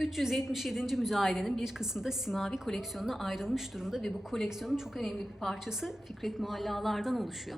377. müzayedenin bir kısmı da Simavi koleksiyonuna ayrılmış durumda ve bu koleksiyonun çok önemli bir parçası Fikret Muallalardan oluşuyor.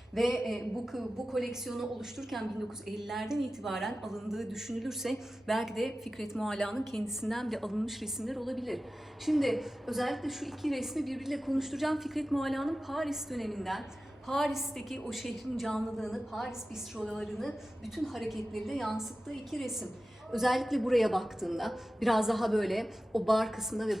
Ve e, bu bu koleksiyonu oluştururken 1950'lerden itibaren alındığı düşünülürse belki de Fikret Mualla'nın kendisinden bile alınmış resimler olabilir. Şimdi özellikle şu iki resmi birbiriyle konuşturacağım. Fikret Mualla'nın Paris döneminden Paris'teki o şehrin canlılığını, Paris bistrolarını bütün hareketleriyle yansıttığı iki resim. Özellikle buraya baktığında biraz daha böyle o bar kısmında ve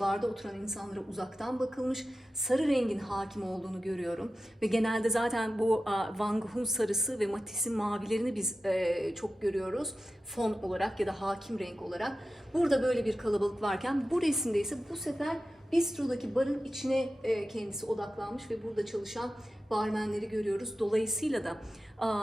barda oturan insanlara uzaktan bakılmış sarı rengin hakim olduğunu görüyorum. Ve genelde zaten bu Van Gogh'un sarısı ve Matisse'in mavilerini biz e, çok görüyoruz fon olarak ya da hakim renk olarak. Burada böyle bir kalabalık varken bu resimde ise bu sefer bistrodaki barın içine e, kendisi odaklanmış ve burada çalışan barmenleri görüyoruz. Dolayısıyla da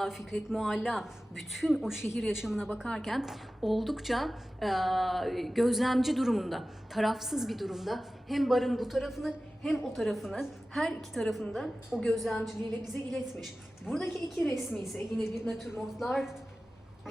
Fikret Mualla bütün o şehir yaşamına bakarken oldukça e, gözlemci durumunda, tarafsız bir durumda. Hem barın bu tarafını hem o tarafını, her iki tarafını da o gözlemciliğiyle bize iletmiş. Buradaki iki resmi ise yine bir natürmortlar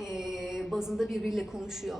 e, bazında birbiriyle konuşuyor.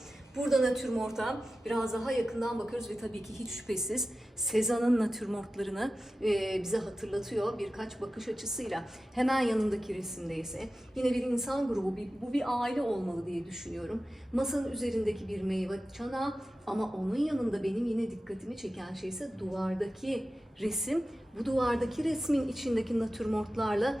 Burada natürmort'a biraz daha yakından bakıyoruz ve tabii ki hiç şüphesiz Sezan'ın natürmortlarını e, bize hatırlatıyor birkaç bakış açısıyla. Hemen yanındaki resimde ise yine bir insan grubu, bu bir aile olmalı diye düşünüyorum. Masanın üzerindeki bir meyve çanağı ama onun yanında benim yine dikkatimi çeken şey ise duvardaki resim. Bu duvardaki resmin içindeki natürmortlarla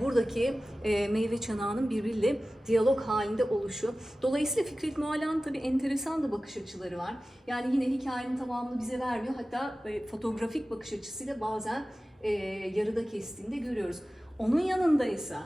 buradaki e, meyve çanağının birbiriyle diyalog halinde oluşu. Dolayısıyla Fikret Mualla'nın tabii enteresan da bakış açıları var. Yani yine hikayenin tamamını bize vermiyor. Hatta e, fotoğrafik bakış açısıyla bazen e, yarıda kestiğinde görüyoruz. Onun yanında ise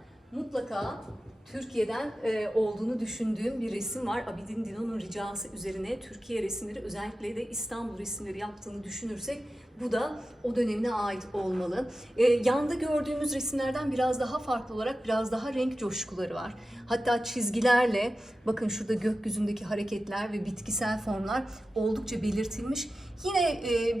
mutlaka Türkiye'den e, olduğunu düşündüğüm bir resim var. Abidin Dino'nun ricası üzerine Türkiye resimleri özellikle de İstanbul resimleri yaptığını düşünürsek bu da o dönemine ait olmalı. E, yanda gördüğümüz resimlerden biraz daha farklı olarak biraz daha renk coşkuları var. Hatta çizgilerle bakın şurada gökyüzündeki hareketler ve bitkisel formlar oldukça belirtilmiş. Yine e,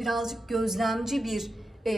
birazcık gözlemci bir e,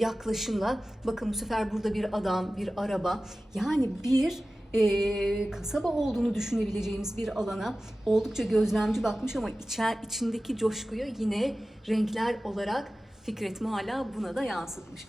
yaklaşımla bakın bu sefer burada bir adam, bir araba yani bir e, kasaba olduğunu düşünebileceğimiz bir alana oldukça gözlemci bakmış ama içer, içindeki coşkuyu yine renkler olarak Fikret Mualla buna da yansıtmış.